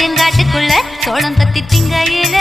பாளையங்காட்டுக்குள்ள சோளம் கத்தி திங்கையில.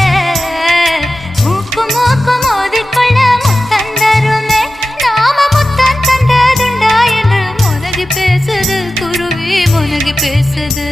மூக்கு மூக்கு மோதிக்கொள்ள முத்தம் தருமே. நாம முத்தம் தந்ததுண்டா என்று முனகி பேசுது குருவி முனகி பேசுது.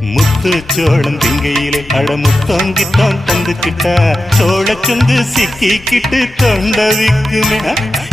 முத்து சோளம் திங்கையிலே அடமுத்தம் கித்தம் தந்துக்கிட்டா. சோழ சொந்து சிக்கிக்கிட்டு தொண்ட விக்குமே.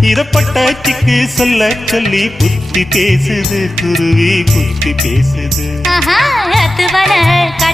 இதப்பட்ட சிக்கு சொல்ல சொல்லி புத்தி பேசுது குருவி புத்தி பேசுது.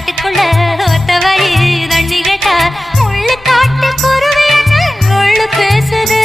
காட்டுக்குள்ள ஒத்த வழி தண்ணி கேட்டா முள்ளு காட்டு குருவி முள்ளு பேசுது?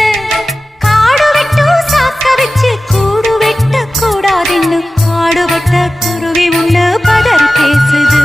காடு விட்டு சாக்க வச்சு கூடு வெட்ட கூடாதுன்னு காடு வெட்ட குருவி முன்னு பதறி பேசுது.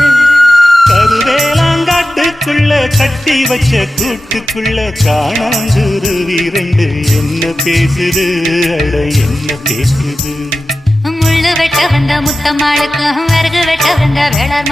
கருவேலாங்காட்டுக்குள்ள கட்டி வச்ச கூட்டுக்குள்ள காணாங்குருவி ரெண்டு என்ன பேசுது? அட என்ன பேசுது? முள்ளு வெட்ட வந்த முத்தம்மாளுக்கும் விறகு வெட்ட வந்த வேளார்